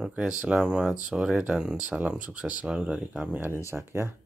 Oke, selamat sore dan salam sukses selalu dari kami Alin ya.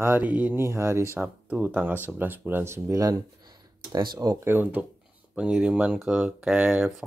Hari ini hari Sabtu tanggal 11 bulan 9 tes oke untuk pengiriman ke Kevamenanu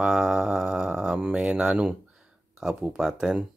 Kabupaten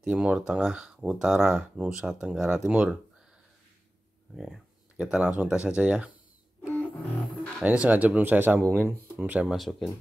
Timur Tengah Utara Nusa Tenggara Timur. Oke, kita langsung tes saja ya. Nah ini sengaja belum saya sambungin, belum saya masukin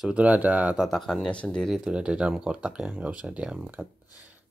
sebetulnya ada tatakannya sendiri itu ada di dalam kotak ya nggak usah diangkat.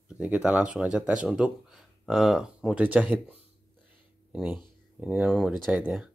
Berarti kita langsung aja tes untuk uh, mode jahit. Ini ini namanya mode jahit ya.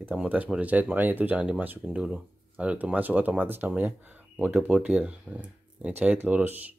Kita mau tes mode jahit makanya itu jangan dimasukin dulu. Kalau itu masuk otomatis namanya mode podir nah, ini jahit lurus.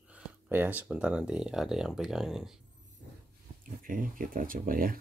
Kayak sebentar nanti ada yang pegang ini. Oke kita coba ya.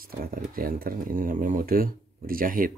Setelah tadi diantar ini namanya mode mode jahit.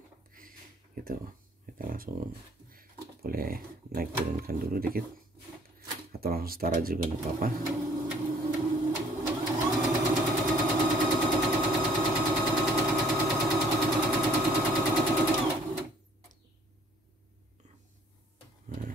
Gitu kita langsung boleh naik turunkan dulu dikit. Atau langsung setara juga tidak apa-apa. Nah,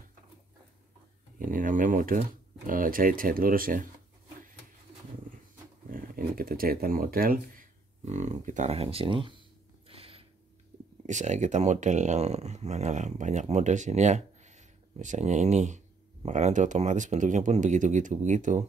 ini namanya mode uh, jahit-jahit lurus ya. Nah, ini kita jahitan model. Hmm, kita arahkan sini misalnya kita model yang mana lah banyak model sini ya. Misalnya ini maka nanti otomatis bentuknya pun begitu gitu begitu.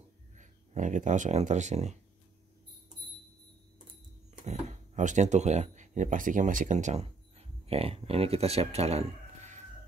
Nah kita langsung enter sini. Nah, harusnya tuh ya ini plastiknya masih kencang. Oke ini kita siap jalan.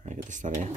Nah kita start ya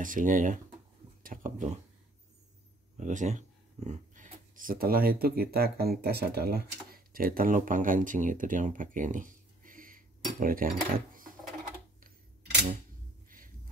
hasilnya ya. Cakep tuh. Bagus ya. Hmm. setelah itu kita akan tes adalah jahitan lubang kancing itu yang pakai ini. Boleh diangkat. Nah,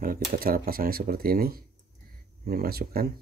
kalau kita cara pasangnya seperti ini ini masukkan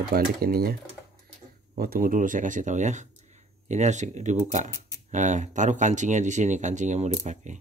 kebalik ininya. Oh tunggu dulu saya kasih tahu ya. Ini harus dibuka. Nah taruh kancingnya di sini kancingnya mau dipakai.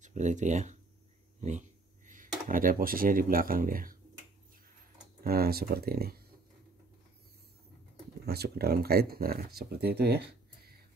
Seperti itu ya. Ini ada posisinya di belakang dia nah seperti ini. Masuk ke dalam kait. Nah seperti itu ya.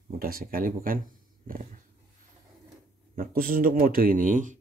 Mudah sekali bukan? Nah. Nah khusus untuk mode ini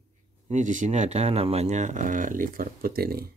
ini di sini ada namanya uh, lever put ini.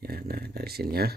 Ya nah dari sini ya.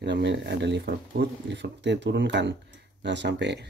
Ini namanya ada lever put. Lever put turunkan nah sampai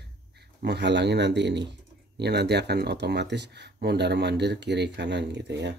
menghalangi nanti ini. Ini nanti akan otomatis mondar mandir kiri kanan gitu ya.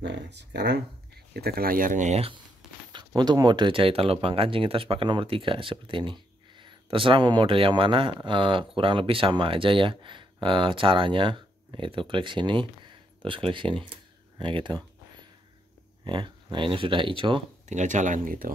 Nah sekarang kita ke layarnya ya untuk mode jahitan lubang kancing kita sepakat nomor 3 seperti ini. Terserah mau model yang mana uh, kurang lebih sama aja ya uh, caranya. Itu klik sini terus klik sini. Nah gitu. Ya nah ini sudah hijau tinggal jalan gitu.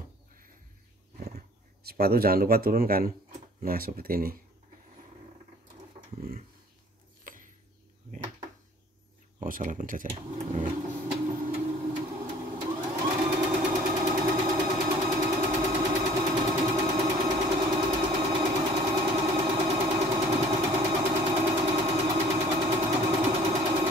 Nah, sepatu jangan lupa turunkan. Nah seperti ini. Hmm. Oke. oh salah pencet ya. Hmm.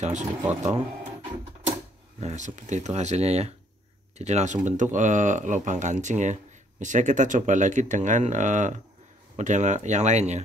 Bisa langsung dipotong. Nah seperti itu hasilnya ya. Jadi langsung bentuk uh, lubang kancing ya. Misalnya kita coba lagi dengan uh, model yang lain ya.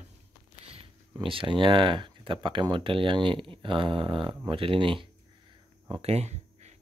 Misalnya kita pakai model yang uh, model ini. Oke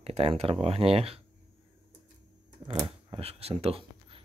kita enter bawahnya ya. Nah, harus kesentuh.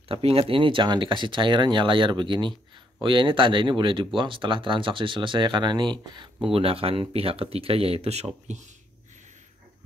Tapi ingat ini jangan dikasih cairan ya layar begini Oh ya ini tanda ini boleh dibuang setelah transaksi selesai karena ini menggunakan pihak ketiga yaitu Shopee.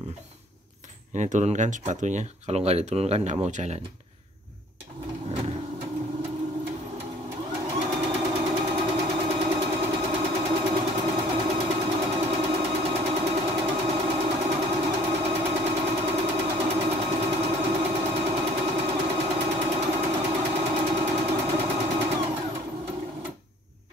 Hmm. Ini turunkan sepatunya. Kalau nggak diturunkan nggak mau jalan. Nah.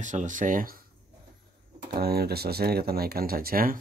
Selesai. Ya karena ini udah selesai kita naikkan saja.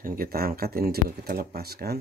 Dan kita angkat ini juga kita lepaskan.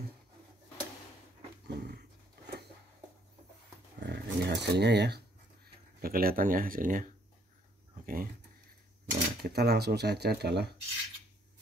Hmm. ini hasilnya ya. Udah kelihatan ya hasilnya? Oke. Nah kita langsung saja adalah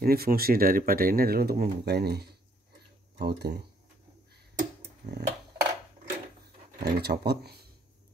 ini fungsi daripada ini adalah untuk membuka ini baut ini. Nah, nah ini copot.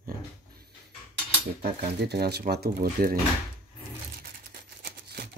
Nah, kita ganti dengan sepatu bordir ini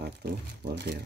sepatu bordir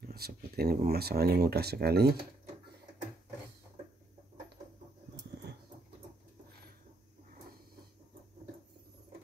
nah, seperti ini pemasangannya mudah sekali.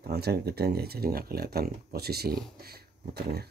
Tangan saya gedean ya jadi nggak kelihatan posisi muternya.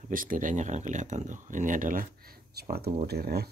Tapi setidaknya akan kelihatan tuh. Ini adalah sepatu bordir ya.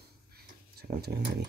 Saya kencengin lagi.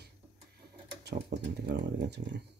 Copot mau dikencengin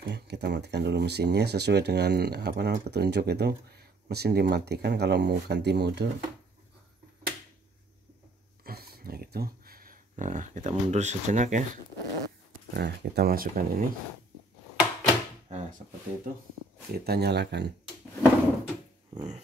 oke kita matikan dulu mesinnya. Sesuai dengan apa namanya petunjuk itu mesin dimatikan. Kalau mau ganti mode nah gitu. Nah kita mundur sejenak ya. Nah kita masukkan ini. Nah seperti itu. Kita nyalakan. Hmm.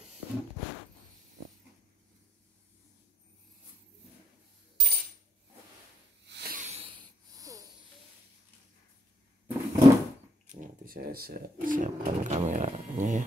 nanti saya siapkan kameranya ya.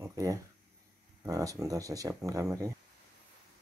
Oke ya. Nah sebentar saya siapkan kameranya.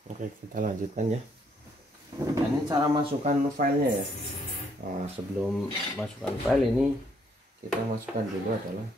Oke kita lanjutkan ya. Nah, ini cara masukkan filenya ya. Nah, sebelum masukkan file ini kita masukkan dulu adalah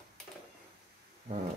nah,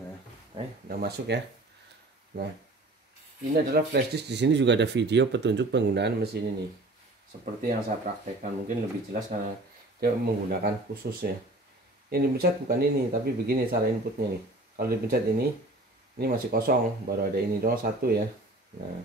nah eh udah masuk ya. Nah ini adalah flash disk. Di sini juga ada video petunjuk penggunaan mesin ini. Seperti yang saya praktekkan. Mungkin lebih jelas karena dia menggunakan khusus ya ini dipencet bukan ini tapi begini cara inputnya nih. Kalau dipencet ini ini masih kosong. Baru ada ini doang satu ya. Nah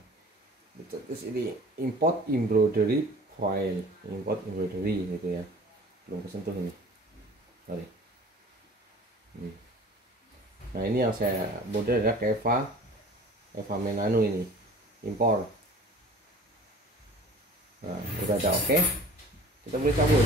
terus ini import embroidery file. Import embroidery gitu ya. Belum kesentuh ini. Sorry. Nah ini yang saya border adalah Keva Eva Menanu ini impor. Nah udah ada oke. Okay. kita boleh cabut.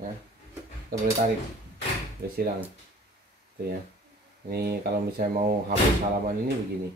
Ya kita boleh tarik. Boleh silang. Itu ya. Ini kalau misalnya mau hapus halaman ini begini.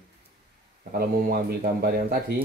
Nah, kalau mau mengambil gambar yang tadi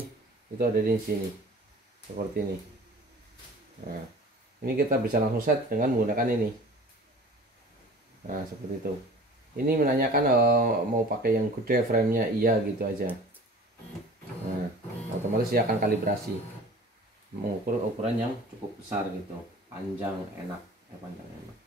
itu ada di sini. Seperti ini. Nah ini kita bisa langsung set dengan menggunakan ini. Nah seperti itu ini menanyakan uh, mau pakai yang gede framenya iya gitu aja. Nah otomatis dia akan kalibrasi. Mengukur ukuran yang cukup besar gitu. Panjang enak. Eh panjang enak.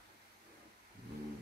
Hmm.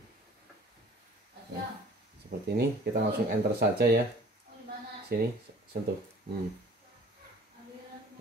nah, seperti ini kita langsung enter saja ya. Sini sentuh. Hmm.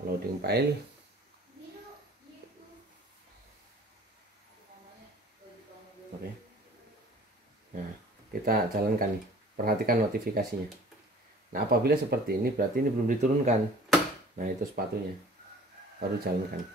loading file. Oke. Nah kita jalankan. Nih perhatikan notifikasinya. Nah apabila seperti ini berarti ini belum diturunkan. Nah itu sepatunya. Baru jalankan.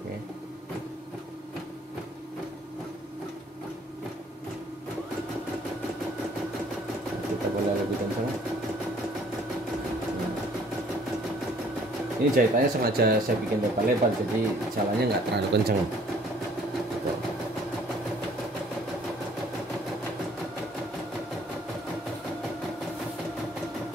Oke. Kita boleh lebih kencang ini jahitannya sengaja saya bikin lebar-lebar jadi jalannya nggak terlalu kencang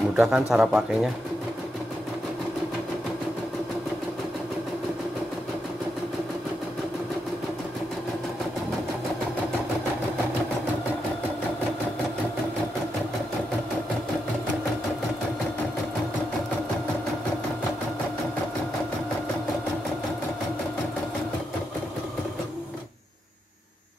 mudah kan cara pakainya?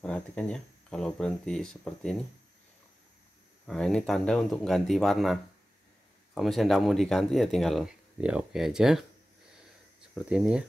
Perhatikan ya kalau berhenti seperti ini nah ini tanda untuk ganti warna. Kalau misalnya tidak mau diganti ya tinggal ya oke aja. Seperti ini ya.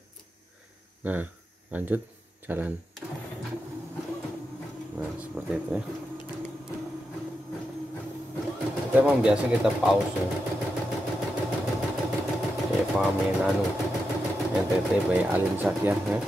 Nah lanjut jalan. Nah seperti itu ya. Kita memang biasa kita pause ya. Eva Menanu NTT by Alin Satya ya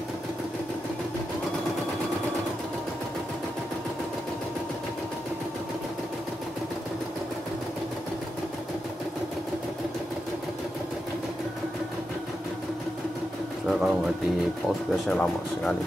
kalau nggak di pause biasanya lama sekali.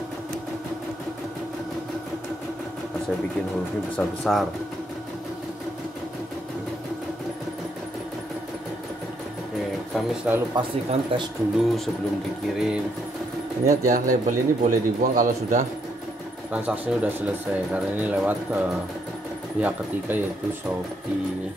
Nah, saya bikin hurufnya besar-besar. Oke kami selalu pastikan tes dulu sebelum dikirim. Lihat ya label ini boleh dibuang kalau sudah transaksinya sudah selesai karena ini lewat uh, pihak ketiga yaitu Shopee.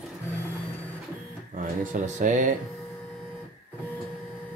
Nah ini selesai.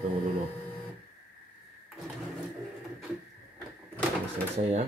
Tunggu dulu selesai ya.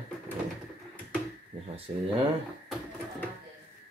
Ini hasilnya.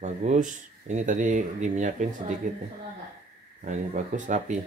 Bagus. Ini tadi diminyakin sedikit ya. Nah ini bagus rapi.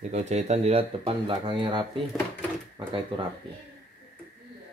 Ini kalau jahitan dilihat depan belakangnya rapi maka itu rapi.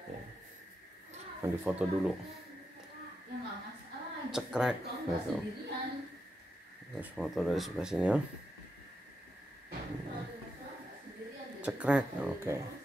Oke. di foto dulu. Cekrek. Gitu. Terus foto dari sebelah sini ya. Cekrek. Oke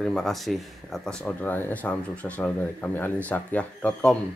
terima kasih atas orderannya. Salam sukses selalu dari kami alinsakyah.com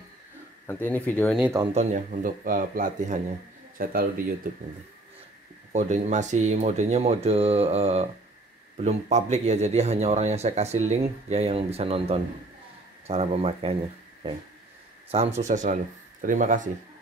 nanti ini video ini tonton ya untuk uh, pelatihannya. Saya taruh di YouTube nanti. Kode masih modenya mode uh, belum publik ya. Jadi hanya orang yang saya kasih link ya yang bisa nonton cara pemakaiannya. Oke. Salam sukses selalu. Terima kasih